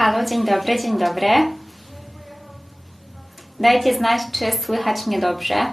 Halo, dzień dobry, dzień dobry. Dajcie znać, czy słychać mnie dobrze.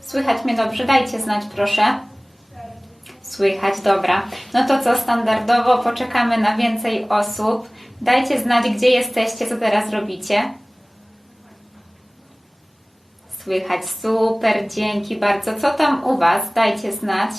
Słychać mnie dobrze? Dajcie znać, proszę. Słychać, dobra. No to co, standardowo poczekamy na więcej osób. Dajcie znać, gdzie jesteście, co teraz robicie. Słychać, super, dzięki bardzo. Co tam u Was? Dajcie znać.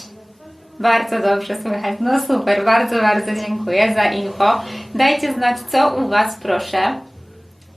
Bardzo dobrze słychać. No super, bardzo, bardzo dziękuję za info. Dajcie znać, co u Was, proszę.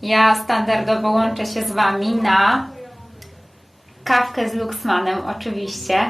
Ja standardowo łączę się z Wami na kawkę z Luxmanem, oczywiście.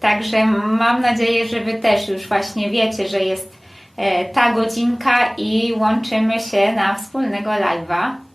Także mam nadzieję, że Wy też już właśnie wiecie, że jest e, ta godzinka i łączymy się na wspólnego live'a.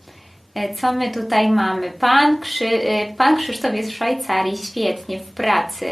E, Co my tutaj mamy? Pan, Krzy, e, pan Krzysztof jest w Szwajcarii, świetnie, w pracy.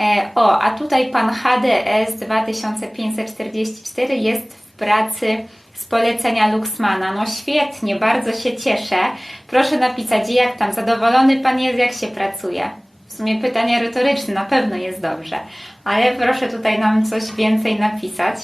E, O, a tutaj pan HDS 2544 jest w pracy z polecenia Luxmana. No świetnie, bardzo się cieszę. Proszę napisać, jak tam, zadowolony pan jest, jak się pracuje. W sumie pytanie retoryczne, na pewno jest dobrze, ale proszę tutaj nam coś więcej napisać.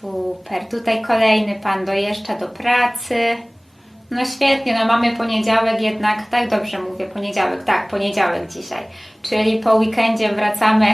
Super. Tutaj kolejny pan dojeżdża do pracy. No świetnie, no mamy poniedziałek jednak, tak dobrze mówię, poniedziałek, tak, poniedziałek dzisiaj. Czyli po weekendzie wracamy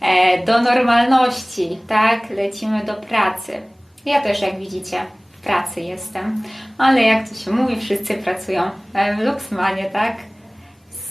e, do normalności, tak, lecimy do pracy. Ja też, jak widzicie, w pracy jestem, ale jak to się mówi, wszyscy pracują e, w Luxmanie, tak?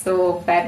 Super.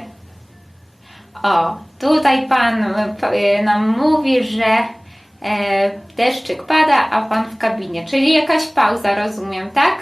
O, tutaj pan e, nam mówi, że e, deszczyk pada, a pan w kabinie. Czyli jakaś pauza, rozumiem, tak?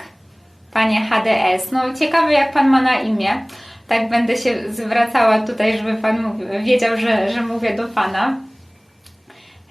Panie HDS. No ciekawe jak pan ma na imię. Tak będę się zwracała tutaj, żeby pan wiedział, że, że mówię do pana.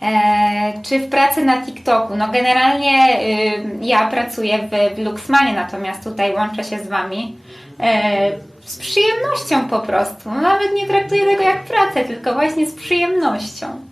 E, czy w pracy na TikToku? No generalnie y, ja pracuję w, w Luxmanie, natomiast tutaj łączę się z Wami e, z przyjemnością po prostu. No, Nawet nie traktuję tego jak pracę, tylko właśnie z przyjemnością.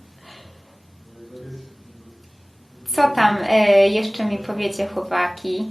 Co tam e, jeszcze mi powiecie, chłopaki?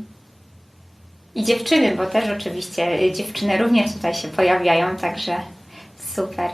I dziewczyny, bo też oczywiście y, dziewczyny również tutaj się pojawiają, także super.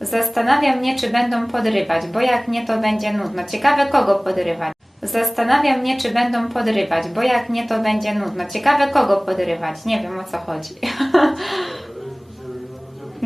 Zastanawia mnie, czy będą podrywać, bo jak nie, to będzie nudno. Ciekawe, kogo podrywać. Zastanawia mnie, czy będą podrywać, bo jak nie, to będzie nudno. Ciekawe, kogo podrywać. Nie wiem o co chodzi.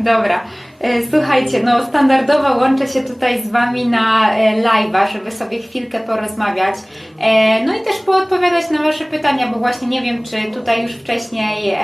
Dobra, E, słuchajcie, no standardowo łączę się tutaj z Wami na e, live'a, żeby sobie chwilkę porozmawiać. E, No i też poodpowiadać na Wasze pytania, bo właśnie nie wiem, czy tutaj już wcześniej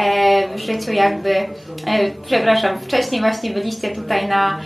w życiu jakby, przepraszam, wcześniej właśnie byliście tutaj na,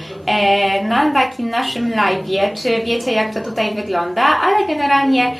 na takim naszym live'ie, czy wiecie jak to tutaj wygląda, ale generalnie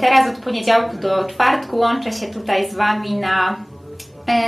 teraz od poniedziałku do czwartku łączę się tutaj z Wami na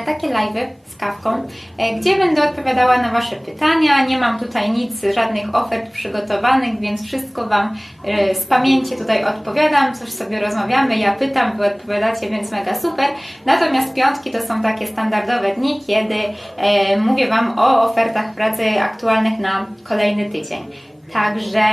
takie live'y kawką, e, gdzie będę odpowiadała na Wasze pytania. Nie mam tutaj nic, żadnych ofert przygotowanych, więc wszystko Wam e, z pamięci tutaj odpowiadam, coś sobie rozmawiamy, ja pytam, Wy odpowiadacie, więc mega super. Natomiast piątki to są takie standardowe dni, kiedy e, mówię Wam o ofertach pracy aktualnych na kolejny tydzień. Także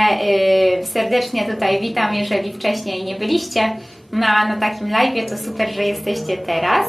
y, serdecznie tutaj witam, jeżeli wcześniej nie byliście na, na takim live, to super, że jesteście teraz.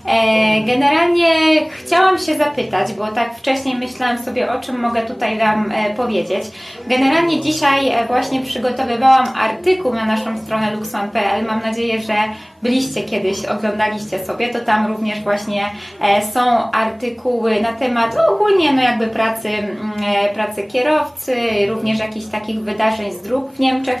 E, generalnie chciałam się zapytać, bo tak wcześniej myślałam sobie, o czym mogę tutaj Wam e, powiedzieć. Generalnie dzisiaj e, właśnie przygotowywałam artykuł na naszą stronę luxman.pl. Mam nadzieję, że byliście kiedyś, oglądaliście sobie, to tam również właśnie e, są artykuły na temat no, ogólnie no jakby pracy, mm, e, pracy kierowcy, również jakichś takich wydarzeń z dróg w Niemczech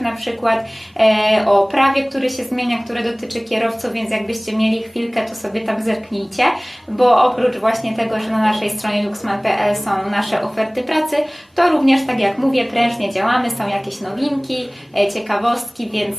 na przykład, e, o prawie, który się zmienia, które dotyczy kierowców, więc jakbyście mieli chwilkę, to sobie tam zerknijcie, bo oprócz właśnie tego, że na naszej stronie luxman.pl są nasze oferty pracy, to również, tak jak mówię, prężnie działamy, są jakieś nowinki, ciekawostki, więc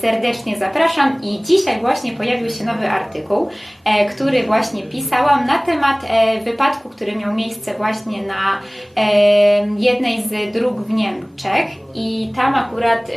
serdecznie zapraszam i dzisiaj właśnie pojawił się nowy artykuł, e, który właśnie pisałam na temat e, wypadku, który miał miejsce właśnie na e, jednej z dróg w Niemczech. I tam akurat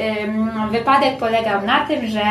wypadek polegał na tym, że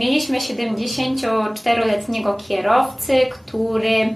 mieliśmy 74-letniego kierowcy, który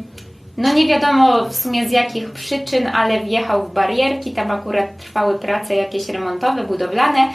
no nie wiadomo w sumie z jakich przyczyn, ale wjechał w barierki, tam akurat trwały prace jakieś remontowe, budowlane,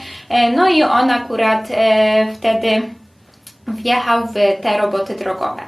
no i on akurat wtedy wjechał w te roboty drogowe.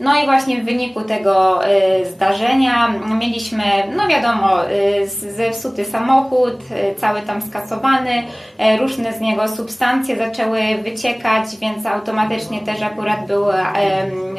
No i właśnie w wyniku tego y, zdarzenia mieliśmy, no wiadomo, y, zepsuty samochód, y, cały tam skasowany, różne z niego substancje zaczęły wyciekać, więc automatycznie też akurat był,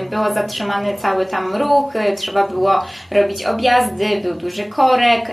było zatrzymany cały tam ruch, trzeba było robić objazdy, był duży korek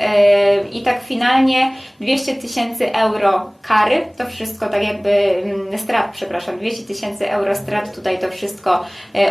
i tak finalnie 200 tysięcy euro kary, to wszystko tak jakby mm, strat, przepraszam, 200 tysięcy euro strat tutaj to wszystko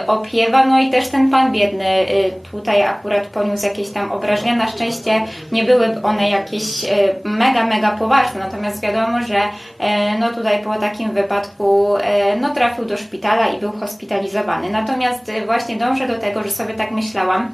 opiewa, no i też ten pan biedny y, tutaj akurat poniósł jakieś tam obrażenia. Na szczęście nie były one jakieś y, mega, mega poważne, natomiast wiadomo, że y, no tutaj po takim wypadku no trafił do szpitala i był hospitalizowany. Natomiast właśnie dążę do tego, że sobie tak myślałam,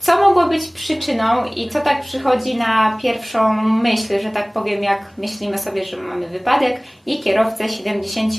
co mogło być przyczyną i co tak przychodzi na pierwszą myśl, że tak powiem, jak myślimy sobie, że mamy wypadek i kierowcę 70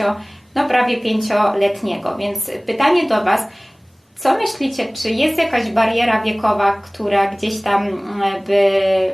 no prawie pięcioletniego. Więc pytanie do Was, co myślicie, czy jest jakaś bariera wiekowa, która gdzieś tam mm, by,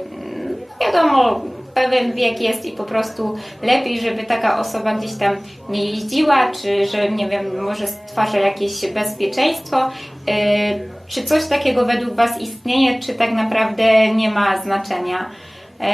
no wiadomo, pewien wiek jest i po prostu lepiej, żeby taka osoba gdzieś tam nie jeździła, czy że nie wiem, może stwarza jakieś bezpieczeństwo. Yy, czy coś takiego według Was istnieje, czy tak naprawdę nie ma znaczenia? Yy,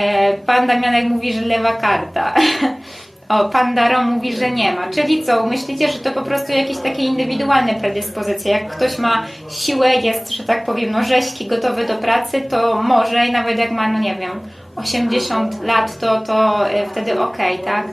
pan Damianek mówi, że lewa karta. O, pan Daro mówi, że nie ma. Czyli co, myślicie, że to po prostu jakieś takie indywidualne predyspozycje? Jak ktoś ma siłę, jest, że tak powiem, no rzeźki, gotowy do pracy, to może i nawet jak ma, no nie wiem, 80 lat, to, to e, wtedy okej, okay, tak?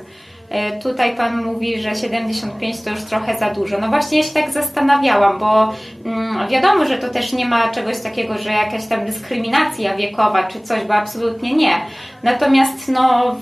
E, tutaj Pan mówi, że 75 to już trochę za dużo. No właśnie ja się tak zastanawiałam, bo mm, wiadomo, że to też nie ma czegoś takiego, że jakaś tam dyskryminacja wiekowa czy coś, bo absolutnie nie. Natomiast no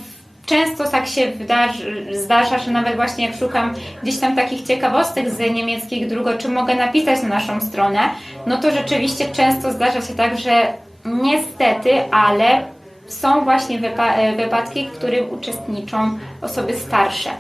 często tak się wydarzy, zdarza, że nawet właśnie jak szukam gdzieś tam takich ciekawostek z niemieckich drugo, czy mogę napisać na naszą stronę, no to rzeczywiście często zdarza się tak, że niestety, ale są właśnie wypa e, wypadki, w których uczestniczą osoby starsze.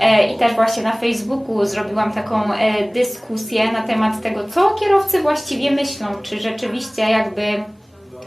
E, I też właśnie na Facebooku zrobiłam taką e, dyskusję na temat tego, co kierowcy właściwie myślą, czy rzeczywiście jakby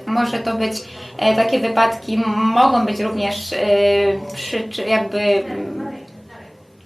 może to być takie wypadki, mogą być również e, przy, jakby mm,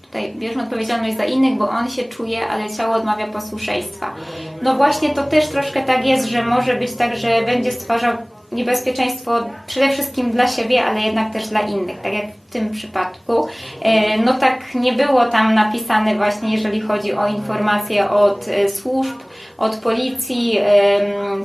tutaj bierzmy odpowiedzialność za innych, bo on się czuje, ale ciało odmawia posłuszeństwa. No właśnie to też troszkę tak jest, że może być tak, że będzie stwarzał niebezpieczeństwo przede wszystkim dla siebie, ale jednak też dla innych, tak jak w tym przypadku. E, no tak nie było tam napisane właśnie, jeżeli chodzi o informacje od służb, od policji,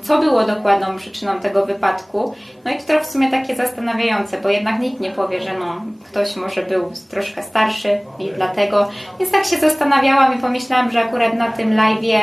co było dokładną przyczyną tego wypadku. No i to w sumie takie zastanawiające, bo jednak nikt nie powie, że no, ktoś może był troszkę starszy i dlatego. Więc tak się zastanawiałam i pomyślałam, że akurat na tym live'ie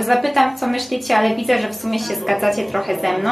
zapytam, co myślicie, ale widzę, że w sumie się zgadzacie trochę ze mną.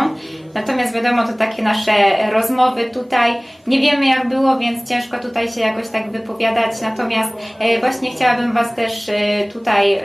Natomiast wiadomo, to takie nasze rozmowy tutaj. Nie wiemy jak było, więc ciężko tutaj się jakoś tak wypowiadać. Natomiast e, właśnie chciałabym Was też e, tutaj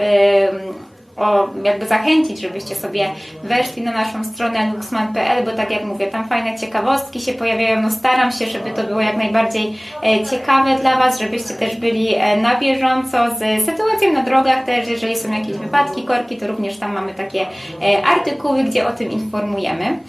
o, jakby zachęcić, żebyście sobie weszli na naszą stronę luxman.pl, bo tak jak mówię, tam fajne ciekawostki się pojawiają. No staram się, żeby to było jak najbardziej e, ciekawe dla Was, żebyście też byli e, na bieżąco z sytuacją na drogach też, jeżeli są jakieś wypadki, korki, to również tam mamy takie e, artykuły, gdzie o tym informujemy.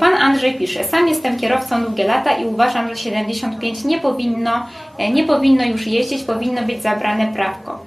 Pan Andrzej pisze, sam jestem kierowcą długie lata i uważam, że 75 nie powinno, nie powinno już jeździć, powinno być zabrane prawko.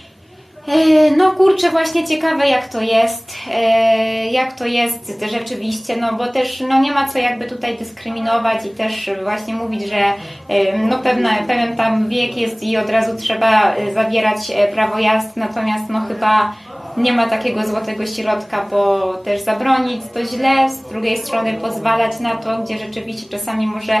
E, no kurczę, właśnie ciekawe jak to jest, e, jak to jest rzeczywiście, no bo też no nie ma co jakby tutaj dyskryminować i też właśnie mówić, że e, no pewna, pewien tam wiek jest i od razu trzeba zabierać prawo jazdy, natomiast no chyba nie ma takiego złotego środka, bo też zabronić to źle, z drugiej strony pozwalać na to, gdzie rzeczywiście czasami może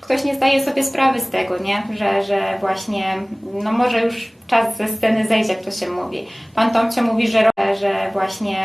ktoś nie zdaje sobie sprawy z tego, nie? Że, że właśnie, no może już czas ze sceny zejść, jak to się mówi. Pan Tomcio mówi, że, że właśnie,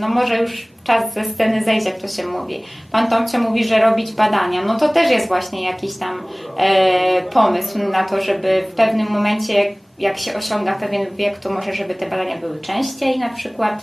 no może już czas ze sceny zejść, jak to się mówi. Pan Tomcio mówi, że robić badania. No to też jest właśnie jakiś tam e, pomysł na to, żeby w pewnym momencie, jak się osiąga pewien wiek, to może, żeby te badania były częściej na przykład.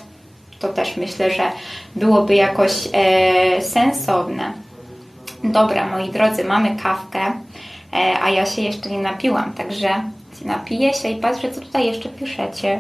To też myślę, że byłoby jakoś e, sensowne. Dobra, moi drodzy, mamy kawkę, e, a ja się jeszcze nie napiłam, także napiję się i patrzę, co tutaj jeszcze piszecie.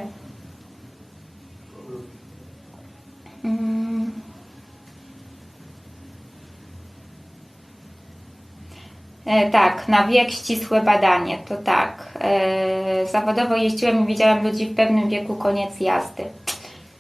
Mm. E, tak, na wiek ścisłe badanie, to tak. E, zawodowo jeździłem i widziałem ludzi w pewnym wieku, koniec jazdy.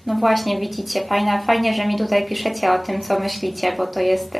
No właśnie, widzicie, fajna, fajnie, że mi tutaj piszecie o tym, co myślicie, bo to jest.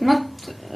No,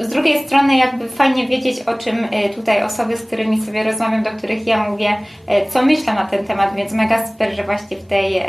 z drugiej strony, jakby fajnie wiedzieć, o czym e, tutaj osoby, z którymi sobie rozmawiam, do których ja mówię, e, co myślę na ten temat, więc mega super, że właśnie w tej e,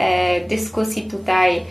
dyskusji tutaj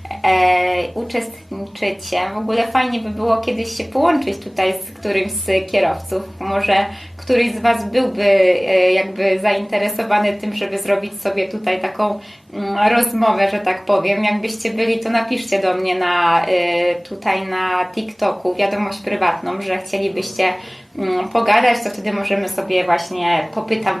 e, uczestniczycie. W ogóle fajnie by było kiedyś się połączyć tutaj z którymś z kierowców. Może któryś z Was byłby e, jakby zainteresowany tym, żeby zrobić sobie tutaj taką mm, rozmowę, że tak powiem. Jakbyście byli, to napiszcie do mnie na, e, tutaj na TikToku wiadomość prywatną, że chcielibyście mm, pogadać, to wtedy możemy sobie właśnie popytam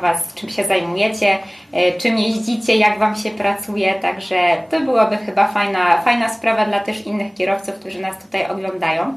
Was, czym się zajmujecie, e, czym jeździcie, jak Wam się pracuje, także to byłoby chyba fajna, fajna sprawa dla też innych kierowców, którzy nas tutaj oglądają.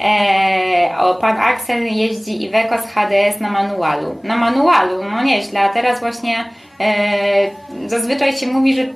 E, o, pan Axel jeździ Iveco z HDS na manualu. Na manualu, no nieźle, a teraz właśnie e, zazwyczaj się mówi, że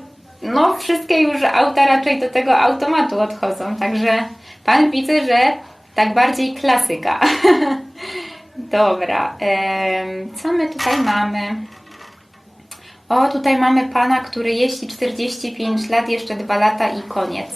no wszystkie już auta raczej do tego automatu odchodzą, także pan widzę, że tak bardziej klasyka. Dobra, em, co my tutaj mamy? O, tutaj mamy pana, który jeździ 45 lat, jeszcze 2 lata i koniec.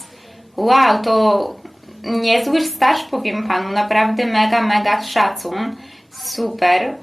Wow, to niezły staż, powiem panu, naprawdę mega, mega szacun. Super.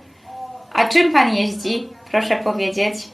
A czym pan jeździ? Proszę powiedzieć.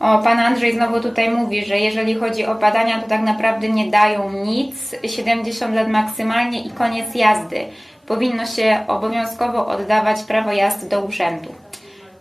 O, pan Andrzej znowu tutaj mówi, że jeżeli chodzi o badania, to tak naprawdę nie dają nic. 70 lat maksymalnie i koniec jazdy. Powinno się obowiązkowo oddawać prawo jazdy do urzędu.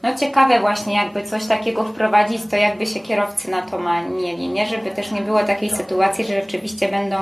No ciekawe właśnie jakby coś takiego wprowadzić, to jakby się kierowcy na to mieli, nie? Żeby też nie było takiej sytuacji, że rzeczywiście będą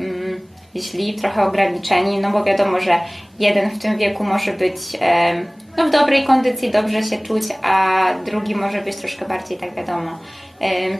mm, źli, trochę ograniczeni, no bo wiadomo, że jeden w tym wieku może być em, no w dobrej kondycji, dobrze się czuć, a drugi może być troszkę bardziej, tak wiadomo, em,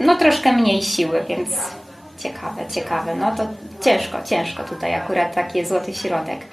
no troszkę mniej siły, więc ciekawe, ciekawe. No to ciężko, ciężko tutaj akurat taki złoty środek e,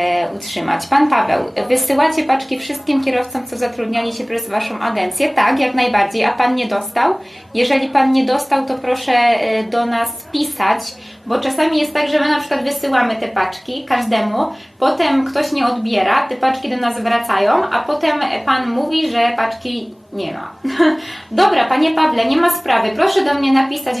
utrzymać. Pan Paweł, wysyłacie paczki wszystkim kierowcom, co zatrudniali się przez Waszą agencję? Tak, jak najbardziej. A Pan nie dostał? Jeżeli Pan nie dostał, to proszę e, do nas pisać, bo czasami jest tak, że my na przykład wysyłamy te paczki każdemu, potem ktoś nie odbiera, te paczki do nas wracają, a potem Pan mówi, że paczki nie ma. dobra, Panie Pawle, nie ma sprawy. Proszę do mnie napisać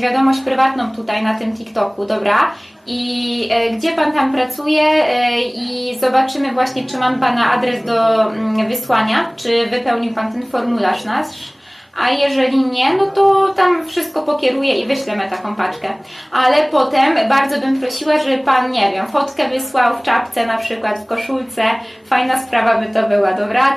wiadomość prywatną tutaj na tym TikToku, dobra? I e, gdzie Pan tam pracuje e, i zobaczymy właśnie, czy mam Pana adres do mm, wysłania, czy wypełnił Pan ten formularz nasz. A jeżeli nie, no to tam wszystko pokieruję i wyślemy taką paczkę. Ale potem bardzo bym prosiła, żeby Pan, nie wiem, fotkę wysłał w czapce na przykład, w koszulce. Fajna sprawa by to była, dobra?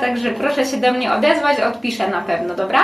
Także proszę się do mnie odezwać, odpiszę na pewno, dobra?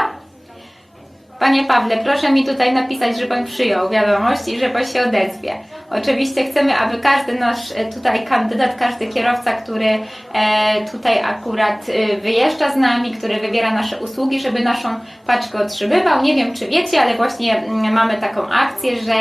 Panie Pawle, proszę mi tutaj napisać, że Pan przyjął wiadomość i że Pan się odezwie. Oczywiście chcemy, aby każdy nasz e, tutaj kandydat, każdy kierowca, który e, tutaj akurat e, wyjeżdża z nami, który wybiera nasze usługi, żeby naszą paczkę otrzymywał. Nie wiem, czy wiecie, ale właśnie mm, mamy taką akcję, że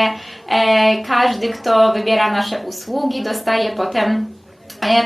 każdy, kto wybiera nasze usługi, dostaje potem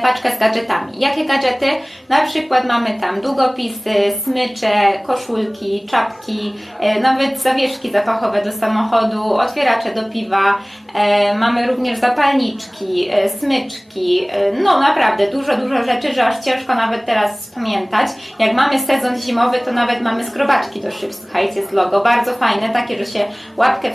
paczkę z gadżetami. Jakie gadżety? Na przykład mamy tam długopisy, smycze, koszulki, czapki, e, nawet zawieszki zapachowe do samochodu, otwieracze do piwa, e, mamy również zapalniczki, e, smyczki, no naprawdę dużo, dużo rzeczy, że aż ciężko nawet teraz spamiętać. Jak mamy sezon zimowy, to nawet mamy skrobaczki do szyb, słuchajcie, z logo, bardzo fajne, takie, że się łapkę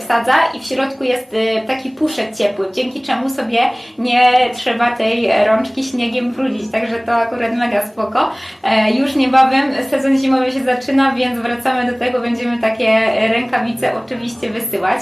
wsadza i w środku jest taki puszek ciepły, dzięki czemu sobie nie trzeba tej rączki śniegiem brudzić, także to akurat mega spoko. E, Już niebawem sezon zimowy się zaczyna, więc wracamy do tego, będziemy takie rękawice oczywiście wysyłać.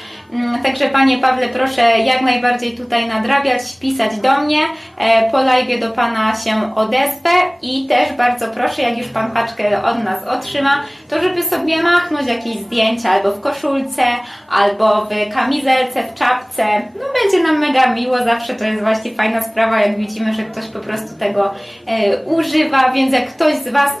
Mm, Także Panie Pawle, proszę jak najbardziej tutaj nadrabiać, pisać do mnie, e, po live do Pana się odezwę i też bardzo proszę, jak już Pan paczkę od nas otrzyma, to żeby sobie machnąć jakieś zdjęcia albo w koszulce, albo w kamizelce, w czapce. No będzie nam mega miło, zawsze to jest właśnie fajna sprawa, jak widzimy, że ktoś po prostu tego e, używa, więc jak ktoś z Was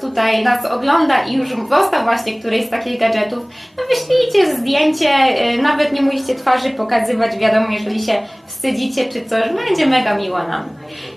tutaj nas ogląda i już dostał właśnie któryś z takich gadżetów, no wyślijcie zdjęcie, e, nawet nie musicie twarzy pokazywać, wiadomo, jeżeli się wstydzicie czy coś, będzie mega miło nam.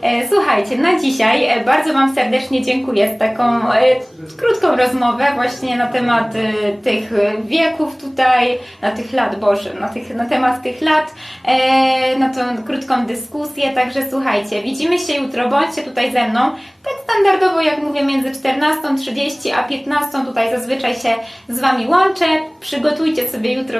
E, Słuchajcie, na dzisiaj e, bardzo Wam serdecznie dziękuję za taką e, krótką rozmowę właśnie na na temat y, tych y, wieków tutaj, na tych lat, Boże, na, tych, na temat tych lat, e, na tą krótką dyskusję. Także słuchajcie, widzimy się jutro, bądźcie tutaj ze mną. Tak standardowo, jak mówię, między 14.30 a 15.00 tutaj zazwyczaj się z Wami łączę. Przygotujcie sobie jutro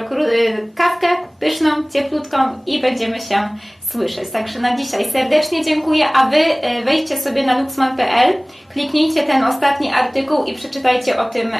y, kawkę pyszną, cieplutką i będziemy się słyszeć. Także na dzisiaj serdecznie dziękuję, a Wy e, wejdźcie sobie na luxman.pl, kliknijcie ten ostatni artykuł i przeczytajcie o tym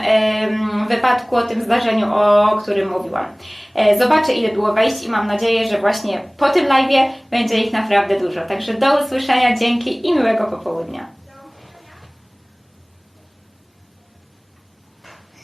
wypadku, o tym zdarzeniu, o którym mówiłam. E, Zobaczę ile było wejść i mam nadzieję, że właśnie po tym live'ie będzie ich naprawdę dużo. Także do usłyszenia, dzięki i miłego popołudnia.